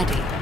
lost objective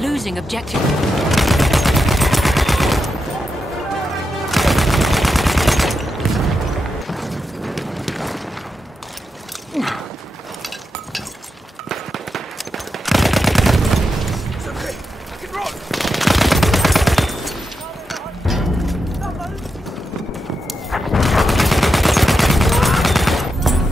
losing objective.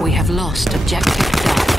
We have lost objective done.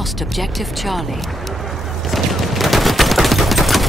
Lost objective Charlie.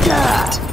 We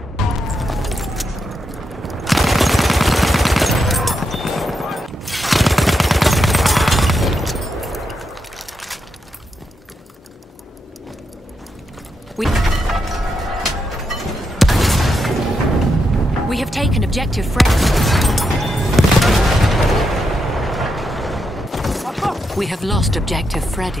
objective Freddy.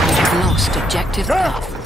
We have lost objective. Ah! We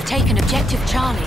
have taken objective Charlie.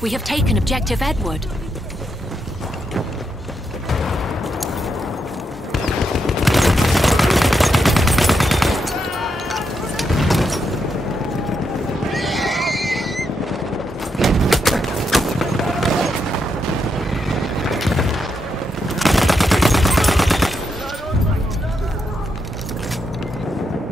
We have taken objective Edward.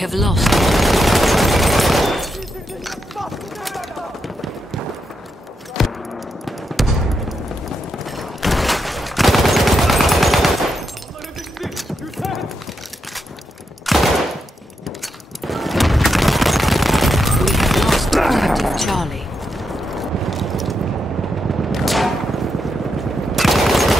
Have lost.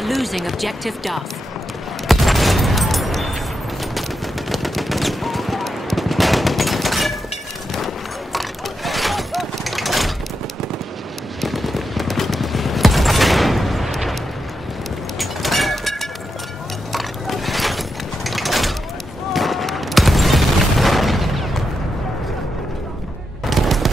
Are losing objective Duff.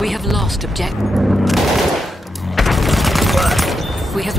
We have lost object. We have